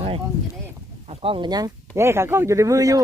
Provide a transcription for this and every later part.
ได้ขากล้องกันยังเย้ขากล้องอยู่ในมืออยู่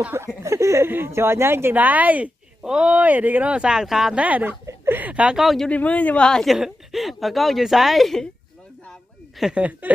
ชอนยังจังได้โอ้ยอันนี่ก็ต้องสร้างทานแน่เลยขากล้องอยู่ในมืออยู่ว่าเจอขากล้องอยู่ไซลองทำมัน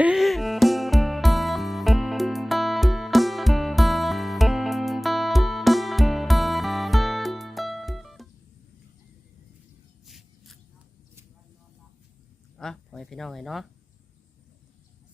อะพ่อแม่พี่น้องเลยเนาะ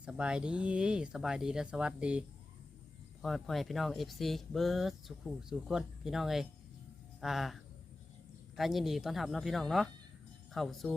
สบายดีสบายดีและสวัสดีพ่อพ่อพี่น้องเอฟซีเบิร์ดสุขูสุขคนพี่น้องเลยอ่าการยินดีต้อนรับเนาะพี่น้องเนาะเข้าสู่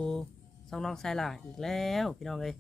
ช่องน้องไซลาอีกแล้วพี่น้องเลย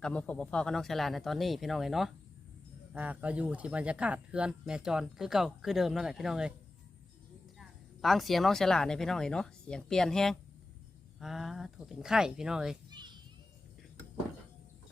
กลับมาพบกับพ่อกับน้องไซลาในตอนนี้พี่น้องเลยเนาะอ่าก็อยู่ที่บรรยากาศเพื่อนแม่จอนคือเก่าคือเดิมนั่นแหละพี่น้องเลยฟังเสียงน้องไซลาในพี่น้องเลยเนาะเสียงเปลี่ยนแห้งอ่าโถเป็นไข่พี่น้องเลย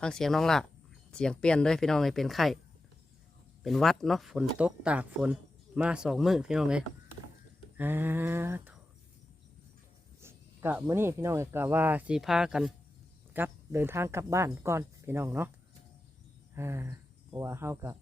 ฟังเสียงน้องละเสียงเปลี่ยนเลยพี่น้องเลยเป็นไข่เป็นวัดเนาะฝนตกตากฝนมาสองมือพี่น้องเลยอ่ากะมื่อนี้พี่น้องกะว่าสีพากันกลับเดินทางกลับบ้านก่อนพี่น้องเนาะอ่าเพราะว่าเฮากับ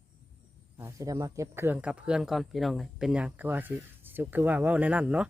อ่าสิได้มาเก็บเครื่องกลับเพื่อนก่อนพี่น้องเลยเป็นหยังคือว่าสิคือว่าว่าในนั้นเนาะ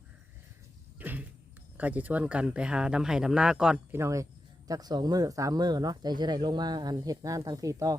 ก็จะชวนกันไปหาดำไห้ดำหน้าก่อนพี่น้องเอ้ย จักสองมือสามมือเนาะใจจะได้ลงมาอันเหตุงานทางที่ต่อ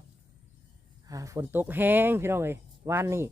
ฝนตกแห้งพี่น้องเอ้ยว่านนี่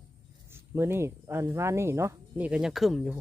มือนี่อันว่านนี่เนาะนี่ก็ยังคึมอยู่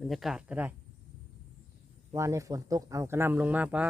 บรรยากาศก็ได้ว่านในฝนตกเอากระนำลงมาป้า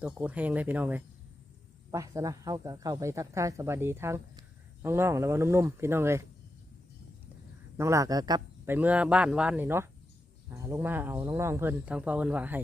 ตัวโคตรแห้งเลยพี่น้องเลยไปซะนะเข้ากับเข้าไปทักทายสบายดีทั้งน้องๆแล้วก็นุ่มๆพี่น้องเลยน้องหลากก็กลับไปเมื่อบ้านว่านนี่เนาะลงมาเอาน้องๆเพิ่นทางพ่อเพิ่นว่าให้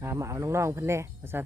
อ่ามาเอาน้องๆเพิ่นแน่ว่าซั่น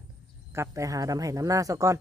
กลับไปหาดำให้น้ำหน้าซะก่อน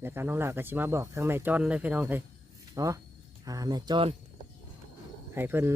แล้วก็น้องหลาก็สิมาบอกทางแม่จอนเลยพี่น้องเลยเนาะอ่าแม่จอนให้เพิ่น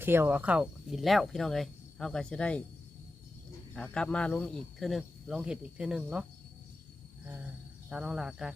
เคี่ยวเอาเข้าดินแล้วพี่น้องเลยเขาก็จะได้กลับมาลงอีกเทื่อหนึงลงเห็ดอีกเทื่อหนึงเนาะตาน้องหลากัน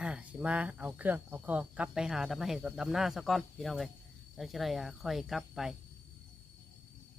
อ่าสิมาเอาเครื่องเอาคอกลับไปหาดำมาเห็ดดำหน้าซะก่อนพี่น้องเลยแล้วจะได้ค่อยกลับไป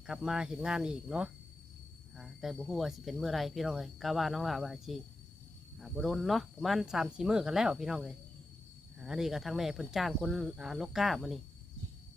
กลับมาเห็นงานอีกเนาะอ่าแต่บุหัวาสิเป็นเมื่อไรพี่น้องเลยกาว่าน้องลาว่าสิอ่าบุรนเนาะประมาณสามสี่มื้อกันแล้วพี่น้องเลยอ่าอันนี้ก็ทางแม่เพิ่นจ้างคนอ่าลกก้ามานี่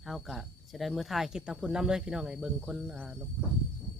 เฮากะจะได้มือทายคลิปทางพุ่นน้ำเลยพี่น้องเลยเบิ่งคนอ่าลก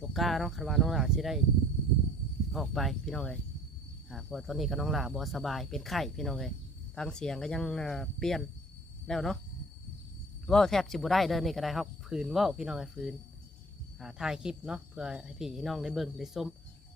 ลกก้าเนาะคันว่าน้องลาสิได้ออกไปพี่น้องเลยอ่าเพราะว่าตอนนี้ก็น้องหลาบอสบายเป็นไข้พี่น้องเลยฟังเสียงก็ยังเอ่อเปลี่ยนแล้วเนาะเว่าแทบสิบุได้เดินนี่ก็ได้ครับฝืนเว่าพี่น้องเลยฝืน ถ่ายคลิปเนาะเพื่อให้พี่น้องได้เบิ่งได้ส้ม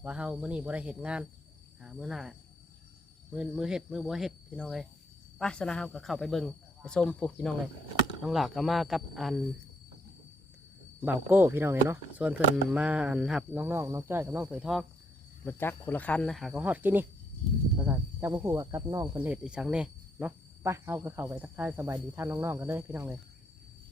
ว่าเฮามื้อนี้บ่ได้เฮ็ดงานอ่ามื้อหน้ามือมือเฮ็ดมือบ่เฮ็ดพี่น้องเลยไป้าสนะเฮาก็เข้าไปเบิ่งไปส้มปุ๊พี่น้องเลยน้องหลากก็มากับอันบาวโก้พี่น้องเลยเนาะส่วนเพิ่นมาอันหับน้องๆน้องจ้อยกับน้องถวยทองรถจักรคนละคันนะหาก็ฮอดกินนี่แล้วก็จักรคู่กับน้องคนเห็ดอีกชั้งแน่เนาะไป้าเอาก็เข้าไปทักทายสบายดีท่านน้องๆกันเลยพี่น้องเลย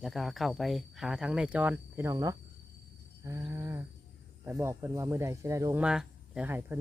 แล้วก็เข้าไปหาทางแม่จอนพี่น้องเนาะ อ่าไปบอกเพิ่นว่ามือใดจะได้ลงมาแล้วให้เพิ่น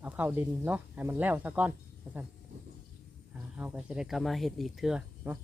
เอาเข้าดินเนาะให้มันแล้วซะก่อนแล้วกันอ่าเฮาก็จะได้กลับมาเห็ดอีกเทื่อเนาะ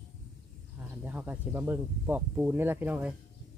อ่าเดี๋ยวเฮาก็สิมาเบิ่งปอกปูนนี่แหละพี่น้องเลย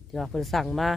ที่ว่าเพิ่นสั่งมา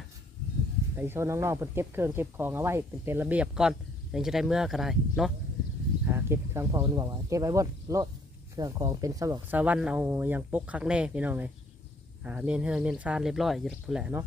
ไปโชว์น้องๆเพิ่นเก็บเครื่องเก็บของเอาไว้เป็นเป็นระเบียบก่อนถึงจะได้เมื่อก็ได้เนาะหาเก็บเครื่องพอมันบอกว่าเก็บไว้บดรถเครื่องของเป็นสลอกสวรรค์เอาอย่างปกคักแน่พี่น้องเลยหาเมนเฮอเมนซานเรียบร้อยอยู่พูนแหละเนาะ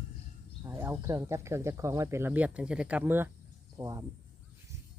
เอาเครื่องจัดเครื่องจัดของไว้เป็นระเบียบถึงจะได้กลับเมื่อเพราะว่า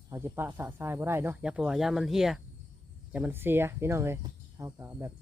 เอาจะปะสะทรายบ่ได้เนาะอย่าเพราะว่อย่ามันเฮียจะมันเสียพี่น้องเลยเอาก็แบบ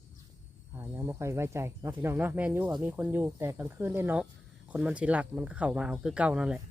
อ่ายังไม่ค่อยไว้ใจเนาะพี่น้องเนาะแม่นยู่มีคนอยู่แต่กลางคืนได้เนาะคนมันสิหลักมันก็เข้ามาเอาคือเก่านั่นแหละ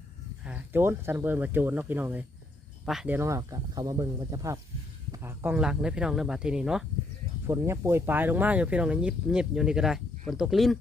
โจรซันเบิร์นมาโจรเนาะพี่น้องเลยไปะเดี๋ยวน้องเอาเข้ามาเบิ่งบรรยากาศอ่ากล้องหลังเลยพี่น้องเนื้อบัดทีนี้เนาะฝนเนี่ยโปรยปลายลงมาอยู่พี่น้องเลยยิบยิบอยู่นี่ก็ได้ฝนตกลิ้น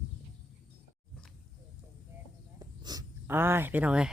อ้ายพี่น้องเลย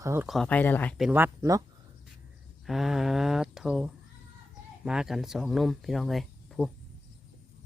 ขอโทษขออภัยหลายๆเป็นวัดเนาะอ่าโทรมากันสองนุ่มพี่น้องเลยผู้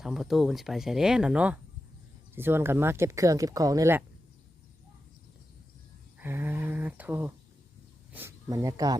ทำประตูมันสิไปใส่เด้น่ะเนาะสิชวนกันมาเก็บเครื่องเก็บของนี่แหละฮ่าโทบรรยากาศ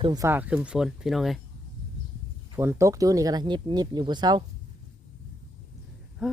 คึมฟ้าครึมฝนพี่น้องเอ้ยฝนตกอยู่นี่กันนะยิบยิบอยู่บนเสาฮ่า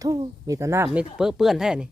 โทมีแต่น้ำมีเปื้อเปื้อนแท้นี่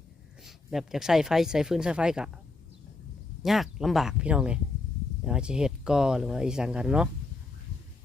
แบบจากใส่ไฟใส่ฟืนใส่ไฟกะยากลำบากพี่น้องเลยดี๋ยวจะเฮ็ดก่อหรือว่าอีสังกันเนาะ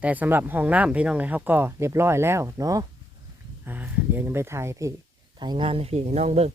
แต่สำหรับห้องน้ำพี่น้องเลยเขาก่อเรียบร้อยแล้วเนาะอ่าเดี๋ยวยังไปถ่ายพี่ถ่ายงานให้พี่น้องเบิ่ง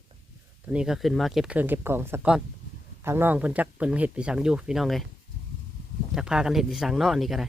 ตอนนี้ก็ขึ้นมาเก็บเครื่องเก็บของสักก้อนทางน้องเพิ่นจักเพิ่นเฮ็ดปีสังอยู่พี่น้องเลยจักพากันเฮ็ดปีสังเนาะอันนี้ก็ได้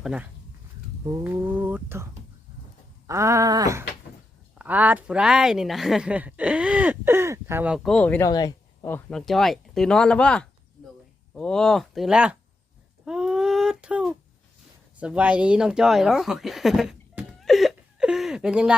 พอนะโอ้โตอ่า อาดฟรายนี่นะ ทางเบาโก้พี่น้องเลยโอ้น้องจ้อย ตื่นนอนแล้วป่ะโดยโอ้ตื่นแล้วโอ้ทูสบายดีน้องจ้อยเนาะ เป็นยังไง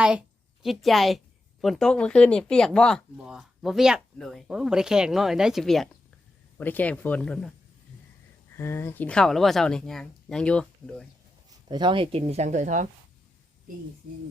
จิตใจฝนตกเมื่อคืนนี่เปียกบ่บ่บ่เปียกโดยโอ้บ่ได้แข่งเนาะได้สิเปียกบ่ได้แข่งฝนนั่นน่ะอ่ากินข้าวแล้วบ่เช้านี่ยังยังอยู่โดยถอยท้องให้กินดิสั่งถอยท้อง ปิ้งซิ่ง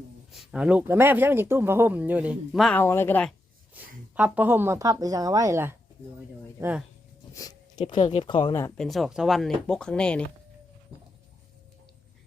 เอาลูกแล้วแม่พี่ช่างจิกตุ้มผ้าห่มอยู่นี่ มาเอาอะไรก็ได้ พับผ้าห่มมาพับไปสั่งเอาไว้ล่ะโดยโดยอ่าเก็บเครื่องเก็บของน่ะ เป็นสอกสวรรค์นี่บกข้างแน่นี่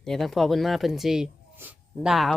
เดี๋ยวทั้งพอเพิ่นมาเพิ่นสีดาว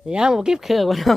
เนี่ยังบ่เก็บเครื่องวะเนาะ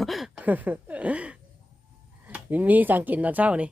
มีมีสั่งกินตอนเช้านี่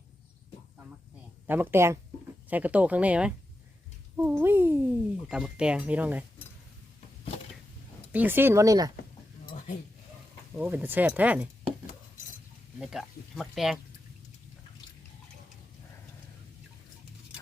ตำมักแตงตำบักแตงใส่กระโตกข้างในไหมโอ้ยตำบักแตงพี่น้องไงปิ้งซีนวันนี้น่ะโอ้ ยโอ้เป็นตะแซ่บแท้นี่แล้วก็มักแตง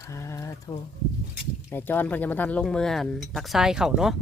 ฮาโทนายจอนเพันจะมาทันลงเมืองตักทรายเข่าเนาะ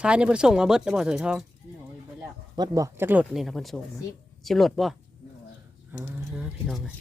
ทรายนี่เพิ่นส่งมาเบิดแล้วบ่ถวยทองโดยไปแล้วเบิดบ่จักรถนี่นะเพิ่นส่งมาสิบสิบรถบ่โดยอ่าพี่น้องเลย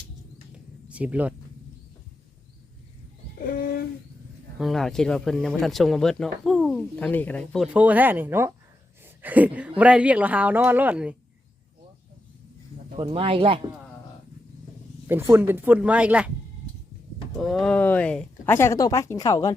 สิบรถน้องหลาคิดว่าเพิ่นยังบ่ทันส่งมาเบิดเนาะอู้ทางนี้ก็ได้พูดโฟแท้นี่เนาะ บ่ได้เรียกเราหาวนอนรถนี่ฝนมาอีกแล้วเป็นฝุ่นเป็นฝุ่นมาอีกแล้วโอ้ยไปชายกระโตะไปกินข้าวก่อน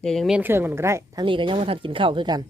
เดี๋ยวยังเมียนเครื่องก่อนก็ได้ทางนี้ก็ยังไม่ทันกินข้าวคือกัน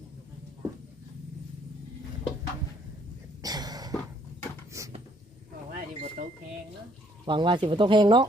บอกว่าที่บ่ตกแพงเนาะหวังว่าสิบตกแห้งเนาะ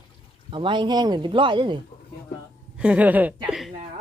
เอาไว้แห้งๆหนึ่งเรียบร้อยได้หนึ่งเที่ยวเราจังแล้ว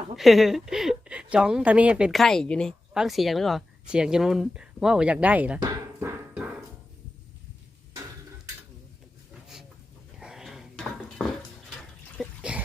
จ้องทางนี้ให้เป็นไข่อยู่นี่ฟังเสียงแล้วก็ เสียงจนมันว่าอยากได้ละ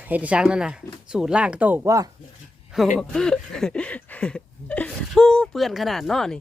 เฮ็ดอีช่างนั่นน่ะสูตรล่างกระโตกว่าฮู้เปื้อนขนาดเนอนี่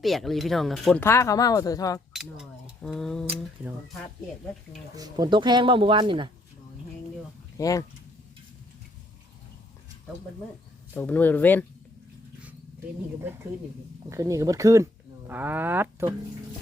เปียกเลยพี่น้องอะฝนพาเขามาว่าเถอะทองโดยอืมพี่น้องพาเปียกเบิดโดยฝนตกแห้งบ้างเมื่อวานนี่นะโดยแห้งอยู่แห้งตกเบิดมื้อตกเป็นบริเวณ คืนนี้ก็เบิดคืนอีกคืนนี้ก็เบิดคืนโดยปาดทุ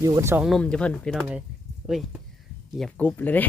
อยู่กันสองหนุ่มจะเพิ่นพี่น้องเลยอุ้ยเหยียบกรุ๊บเลยเด้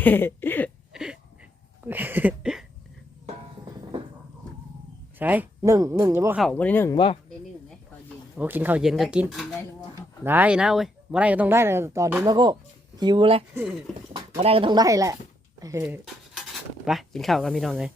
ใช่หนึ่งหนึ่งจะบ่เข่าวันนี้หนึ่งบ่ได้นึ่งไหมข้าวเย็นโอ้กินข้าวเย็นก็กิน ได้หรือเปล่าได้นะเว้ยมาได้ก็ต้องได้นะตอนนี้มาโก็หิวเลยมาได้ก็ต้องได้แหละเออไปกินข้าวกันพี่น้องเลย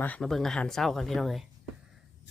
มามาเบิ่งอาหารเช้ากันพี่น้องเลย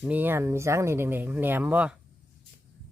มีอันมีสังนี่แดงๆแหนมบ่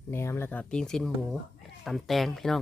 แหนมแล้วก็ปิ้งชิ้นหมูตำแตงพี่น้อง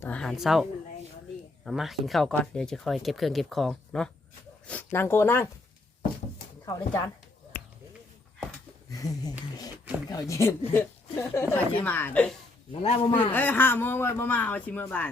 ต่ออาหารเช้าเอามากินข้าวก่อนเดี๋ยวจะคอยเก็บเครื่องเก็บของเนาะนั่งโกนั่งกินข้าวได้จานกินข้าวเย็นว่าสิมาเด้อนั่นแหละมามาเอ้ยห้าโมงว่าบ่มาว่าสิมื้อบ้าน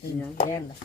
เป็นยังแย่นเลย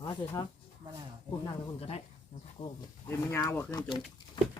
อ๋อเสร็จครับบ่ได้หรอกพูดนั่งแล้วคุณก็ได้ นั่งโก้เดี๋ยวมันยาวกว่าเครื่องจุก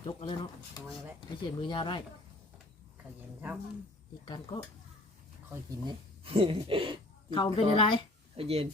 จกเอาเลยเนาะทำไมแล้วไม่เสียมือยาวได้ข้าวเย็นครับอีกกันก็ค่อยกินนี่เขามันเป็นอะไรข้าวเย็น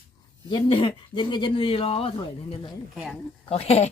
เย็นเนี่ยเย็นก็เย็นดีรอว่าถวยเย็นเลยแข็งก็แข็ง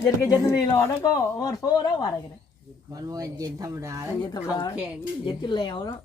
เย็นก็เย็นดีรอแล้วก็โอดโฟแล้วว่าอะไรกันเนี่ยมันว่าเย็นธรรมดาแล้วเย็นธรรมดาข้วแข็งเย็นกินแล้วเนาะ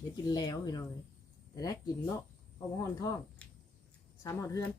เย็นกินแล้วพี่น้องแต่ได้กินเนาะเอามาห่อนท้องสามห่อนเทือน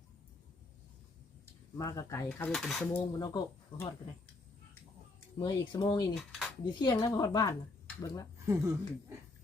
มากระไก่ขับไปเป็นชั่วโมงมันเนาะก็มาฮอดกันเลยเมื่ออีกชั่วโมงอีกนี่ดีเที่ยงแล้วมาฮอดบ้านนะเบิ่งละ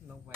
ลงไป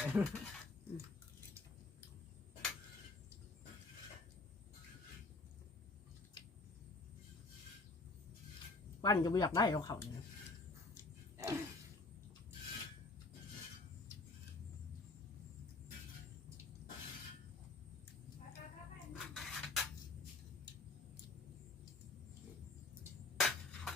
บ้านจะไม่อยากได้เราเขาเนี่ย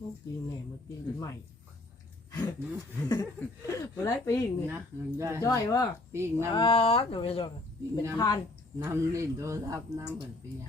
โอ้ปีแหน่มันปีนใหม่มาได้ปีนี่นะย่อยจ้อยว่าปิ้งน้อ้าเดี๋ยวไปจ้อยำเป็นน้ทานำน้ำนี่โดนรับน้ำเหมือนปีอะ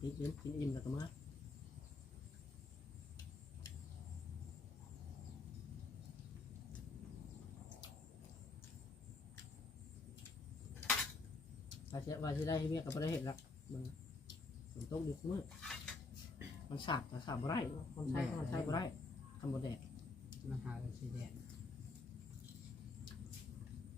กินอิ่มกินอิ่มแล้วก็มา ว่าจะว่าจะได้ให้เมียกับบ่ได้เห็นละมันมันต้องดึกมืดมันสาบแต่สาบบ่ได้มันใช่มันใช่บ่ได้ทำบ่แดดมาหาเป็นสีแดง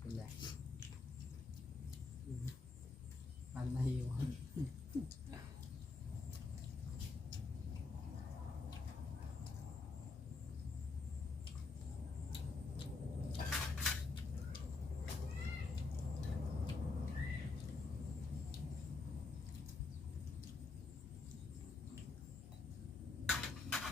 เป็นไรอืมปันอะไรวะ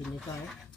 กิน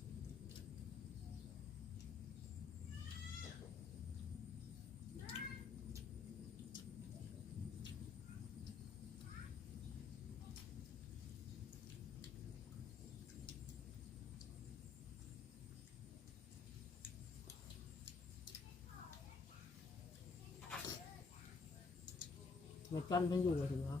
ในจ้อยมันกันเพิ่นอยู่ว่าถึงเนาะ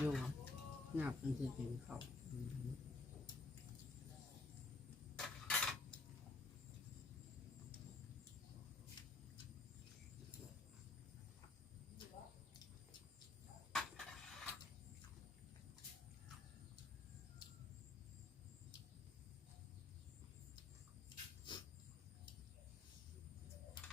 อยู่หนับเป็นสิกินเขาอืม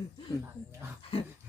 เ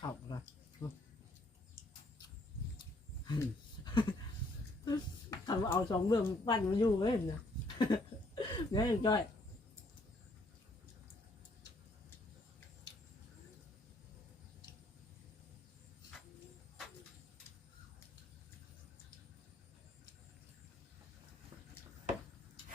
ข่าละคำว่าเอาสองเรื่องปั้นมาอยู่เว้ยนะ เนี่ยจ้อย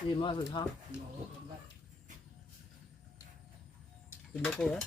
ดีมากสุดท้องกินโลโก้เหรอ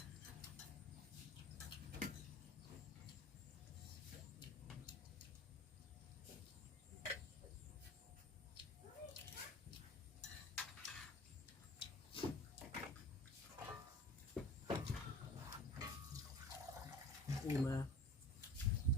อีมา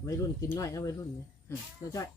วัยรุ่น กินน้อยนะวัยรุ่นเนี่ยแล้จ้อย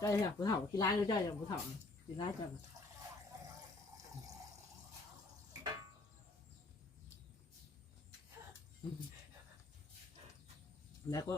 จ้อยเนี่ยผู้เฒ่ากินร้ายแล้วจ้อยเนี่ยผู้เฒ่ากินร้ายจังแล้วก็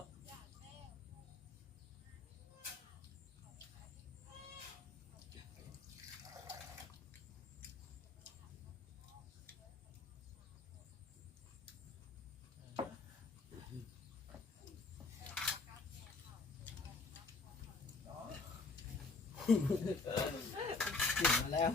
กินมาแล้ว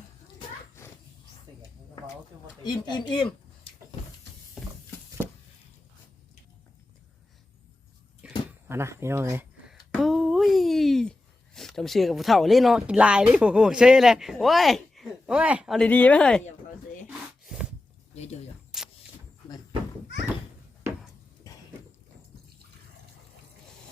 อิ่มอิ่มอิ่มมานะพี่น้องเลยโอ้ยจำเชื่อกับผู้เฒ่าเลยเนาะกินลายเลยโอ้โหเช่เลยโอ้ยโอ้ยเอาดีๆไหมเฮ้ยเดี๋ยวเขาสิเยอะๆ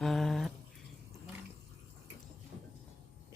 ๆอ่า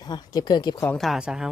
ฮะเก็บเครื่องเก็บของถ่าซะเฮา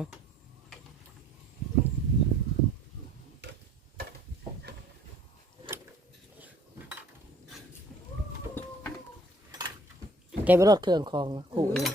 เก็บไปรถเครื่องของขู่เอง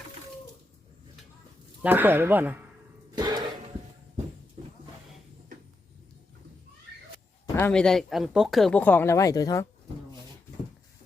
ล้างถ้วยไปบ่อนนะอ่ามีแต่อันปกเครื่องปกของอะไรไว้ตัวท้อง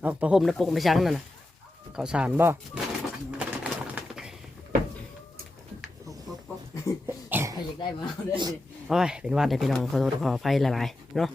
เอาประหมนะปกไปช้างนั่นนะข้าสารบ่ปุ๊บปุ๊บใครอยาก ได้มาเอาได้เลยโอ้ย เป็นหวัดเลยพี่น้องขอโทษขออภัยหลายๆเนาะ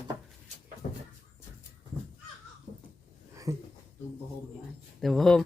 ตุ้มโบมอย่างนั้นเดี๋ยวผม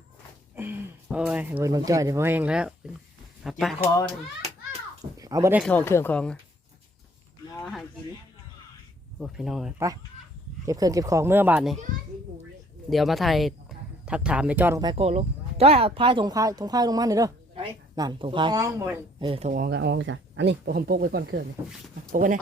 โอ้ยเบิ่งน้องจ้อยเดี๋ยวพอแห้งแล้วครับเจ็ไปบคอเลยเอาบ่ได้เข้าเครื่องของมาหากินโอ้ยพี่น้องเลยไปเก็บเครื่องเก็บของเมื่อบาทนี่เดี๋ยวมาไทยทักถามไปจอดลงไปโก้ลูกจ้อยเอาพายถุงพายถุงพายลงมาหน่อยเด้อ ใช่นั่นถุงตัวพายห้องบนเออถุงอองก็อองจ้ะอันนี้ผมปกไว้ก่อนเครื่องนี่ปกไว้เนี่ย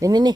นี่นี่นี่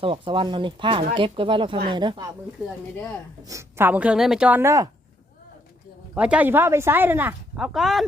สวกสวรรค์เรานี่ผ้านี่เก็บไว้ไว้แล้วข้างในเด้อฝากมือเครื่องเลยเด้อฝากบนเครื่องได้ไหมจอนเด้อว่าเจ้าอยู่พ่อไปไซด์เลยนะเอาก่อน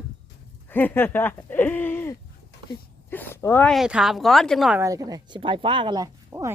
โอ้ยให้ถามก่อนจังหน่อยมาเลยกันเลยสิไปฟ้ากันเลยโอ้ย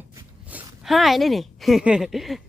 ให้นี่นี่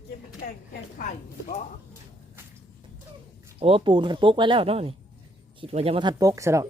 จะเป็นแค่แค่ไข่บ่ โอ้ปูนมันปุกไว้แล้วเนาะนี่คิดว่าจะมาทัดปุกซะดอก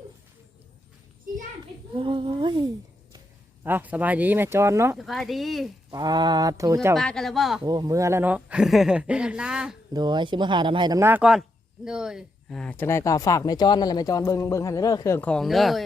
โอ้ยเอาสบายดีแม่จอนเนาะสบายดีปาโทเจ้าปลากันแล้วบ่โอ้เมื่อแล้วเนาะไปดำนาโดยสิมาหาดำให้ดำหน้าก่อนโดยอ่าจังไดก็ฝากแม่จอนนั่นแหละแม่จอนเบิ่งเบิ่งให้เด้อเครื่องของโดเด้อย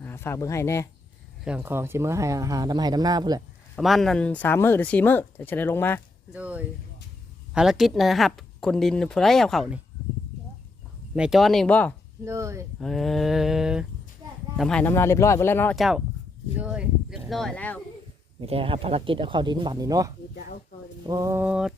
อ่าฝากเบิ่งให้แน่เครื่องของสิมื้อให้อาหารดำให้ดำหน้าพุ่นแหละประมาณนั้นสามมื้อหรือสี่มื้อจะจะได้ลงมาโดยภารกิจนะครับคนดินผู้ไรเอาเขานี่ แม่จอนเองบ่โดยเออดำให้ดำหน้าเรียบร้อยหมดแล้วเนาะเจ้า โดยเรียบร้อยแล้วไม่ได้ครับภารกิจเอาเข้าดินบัดนี่เนาะจะเอาก่อนโอ้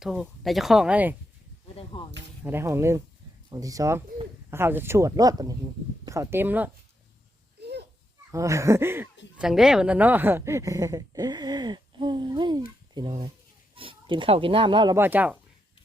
โถได้เจ้าของแล้วนี่ไม่ได้ห่อเลยเอาได้ห้องหนึงห้องที่สองเอาเข้าจะชวดรถตอนนี้เข้าเต็มแล้วเออจังเด้วันนั้นเนาะเฮ้ยพี่น้องเอ้ยกินข้าวกินน้ำแล้วเราบ่เจ้า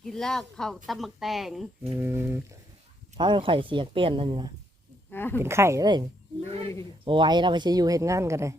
กินแล้วเขาวตำมักแตง อืม เพราะไข่เสียงเปลี่ยนนั่นนี่นะอะเป็นไข่เลยโดยบ่ไหวเราไปใช้อยู่เห็นงานกันเลย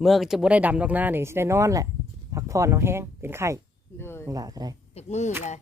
เมื่อก็จะบ่ได้ดำดอกหน้านี่สิได้นอนแหละพักผ่อนเอาแห้งเป็นไข่โดยทั้งหลายก็ได้จากมือเลย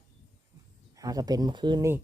หาก็เป็นเมื่อคืนนี่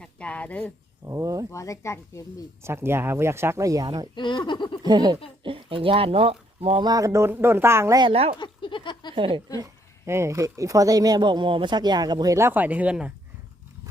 จากจ่าเด้อโอ้ยว่าได้จัดเข็มอีกสักยาบ่อยากซักแล้วยาหน่อยแห่งญาติเนาะหมอมาก็โดนโดนต่างแล่นแล้วเฮ้ยเฮ้ยอีพอใจแม่บอกหมอมาซักยากับบุเห็นแล้วข่อยในเฮือนน่ะ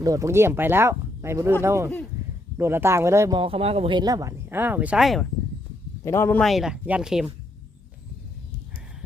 โดดปงเยี่ยมไปแล้ว ไปบนอื่นแล้วโดดหน้าต่างไปเลยหมอเข้ามากับบุเห็นแล้วบัดนี้อ้าวไม่ใช่ว่ะไปนอนบนไม้ล่ะยันเข็ม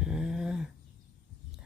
อ่า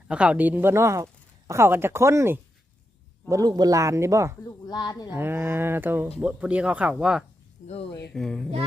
เอาเข่าวดินเบนเนาะเอาเข่าวกันจากคนนี่เบนลูกเบนหลานนี่บ่ลูกหลานนี่แหละอ่าโตบ่พอดีเขาเข่าวบ่โดยอืมดี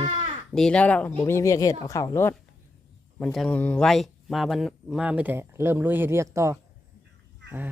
ดีแล้วแล้วบ่มีเวียกเฮ็ดเอาเข่าวรถมันจังไวมาบันมาไม่แต่เริ่มลุยเฮ็ดเวียกต่ออ่า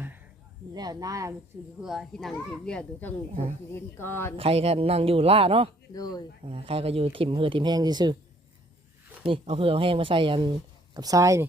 แล้วหน้ามันคือเพื่อที่นั่งที่เรียกดูต้องถูกที่ดินก่อนใครก็นั่งอยู่ล่าเนาะโดยอ่าใครก็อยู่ทิ่มเหือทิ่มแห้งซื่อๆนี่เอาเหือเอาแห้งมาใส่อันกับทรายนี่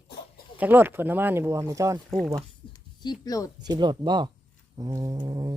จักรถผลน้ำมันนี่บัวไม่จ้อนผู้บ่ชิปโหลดสิบรถบ่อืม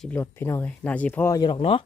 สิบรถพี่น้องเลยน่าสิพ่ออยู่หรอกเนาะ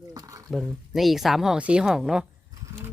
โดยเบิ่งในอีกสามห้องสี่ห้องเนาะ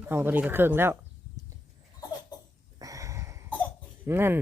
ห้องตัวนี้ก็เครื่องแล้ว นั่น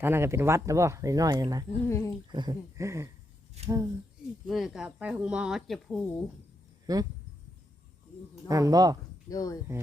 ตอนนั้นก็เป็นวัดนะบ่น้อยๆนั่นนะเมื่อกับไปห้องหมอเจ็บหูนั่นบ่โดยอ่า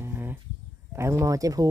ไปห้องหมอเจ็บหู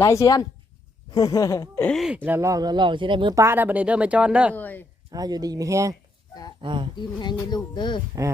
นายเชียน เราลองเราลองที่ได้มือป้าได้บันไดเด้อมาจอนเด้อโดยอ่าอยู่ดีมีแห้งกะอ่า ดีมแหงในลูกเด้อ อ่า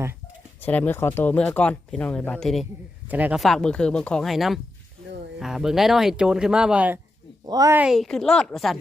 ใช่ได้มือขอโตวมือก่อนพี่น้องเลยบาดที่นี่จะได้ก็ฝากเบอร์คือเบอร์ของให้น้โดยำอ่าเบิ่งได้เนาะเห็ดโจรขึ้นมาว่า โอ้ยขึ้นรถว่าสั่น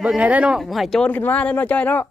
เบิ่งให้ได้เนาะบ่ให้โจรขึ้นมาได้อเนาะจ้อยเนาะ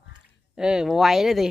เออบ่ไหวเลยสิ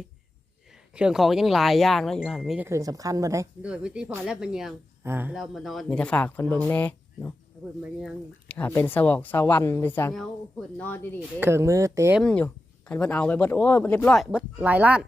เครื่องของยังหลายอย่างแล้วอยู่นั่นมีแต่เครื่องสำคัญมาได้โดยวิธีพอแล้วมันยังอ่าเรามานอนมีแต่ฝากเพิ่นเบิ่งแน่เนาะเพิ่นมันยังอ่าเป็นสวอกสวรรค์ไปจังแนวเพิ่นนอนดีๆเด้เครื่องมือเต็มอยู่คันเพิ่นเอาไว้เบิดโอ้ยเรียบร้อยเบิดหลายล้าน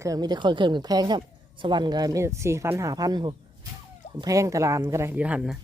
เครื่องมีแต่คนเครื่องแพงครับ สวรรค์ก็มีสี่พันห้าพันผมแพงแต่ละอันก็ได้เดียวหันนะ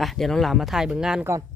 อะเดี๋ยวน้องหลามมาถ่ายเบิ่งงานก่อนเ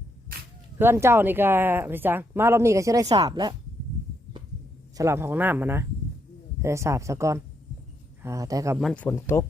พื่อนเจ้านี่ก็ไปจังมารอบนี้ก็จะได้สาบแล้วสลับห้องน้ำมานะจะได้สาบซะก่อนอ่าแต่กับมันฝนตก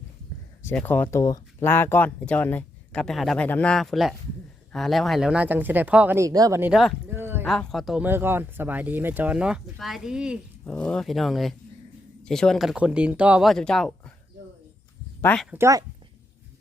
เสียคอตัวลาก่อนไปจอนเลยกลับไปหาดำให้ดำหน้าพุ่นแหละอ่าแล้วให้แล้วหน้าจังจะได้พ่อกันอีกเด้อวันนี้เด้อเลยอ้าวขอตัวมือก่อนสบายดีแม่จอนเนาะสบายดีโอ้พี่น้องเลยจะชวนกันคนดินต่อว่าเจ้าเจ้าเลยไปน้องจ้อย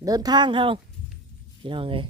เดินทางเฮาพี่น้องเลย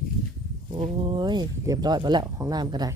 โอ้ยเรียบร้อยไปแล้วห้องน้ำก็ได้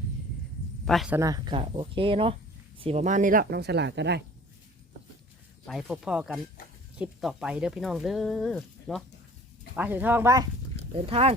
ไปสนะก็โอเคเนาะสีประมาณนี้แล้วน้องสลากก็ได้ ไปพบพ่อกันคลิปต่อไปเด้อพี่น้องเด้อเนาะไปถึงทองไป เดินทาง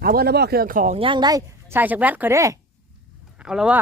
เอาเบอร์แล้วบ่เครื่องของย่างได้ใส่ชักแบตก็ได้เอาแล้วว่า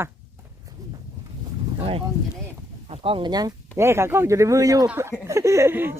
เฮ้ยกล้องจะได้ขากล้องกันยังเย้ขากล้องอยู่ในมืออยู่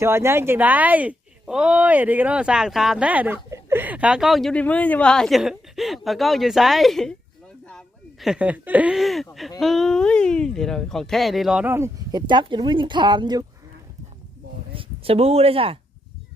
ชอนยังจังได้โอ้ยนี่ก็ต้องสร้างทานแท้เลยขากล้องอยู่ในมือจะมาเจอ ขากล้องอยู่ไซเฮ้ยเดี๋ยวเราของแท้ดีรอเนอนเห็ดจับอยู่ในมือยังขามอยู่สบู่ได้จ้ะ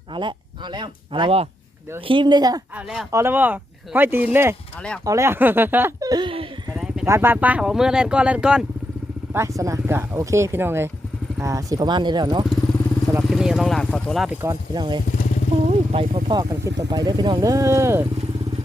เอาละเอาแล้วเอาละบ่เดี๋ยวครีมได้จ้ะเอาแล้วเอาละบ่ห้อยตีนเลยเอาแล้วเอาแล้วไปไหนไปไหไปนไปไปออกมือเล่นก้อนเล่นก้อนไปสนะกะโอเคพี่น้องเลยอ่าสิประมาณนี้แล้วเนาะสำหรับคลิปนี้น้องหลานขอตัวลาไปก่อนพี่น้องเลยโอ้ยไปพ่อๆกันคลิปต่อไปเด้อพี่น้องเด้อ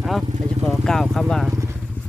เอาเราจะข อกล่าวคำว่า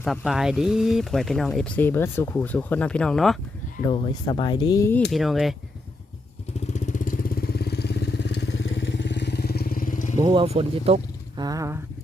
สบายดีพ่อแม่พี่น้องเอฟซีเบิร์ดสุขูสุขคนนะพี่น้องเนาะโดยสบายดีพี่น้องเลยบ่ว่าฝนจะตกอ่า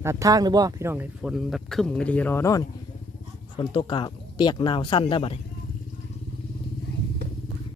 ตัดทางหรือบ่พี่น้องเลยฝนแบบครึ้มก็ดีรอเนาะนี่ฝนตกกะเปียกหนาวสั้นได้บัดนี้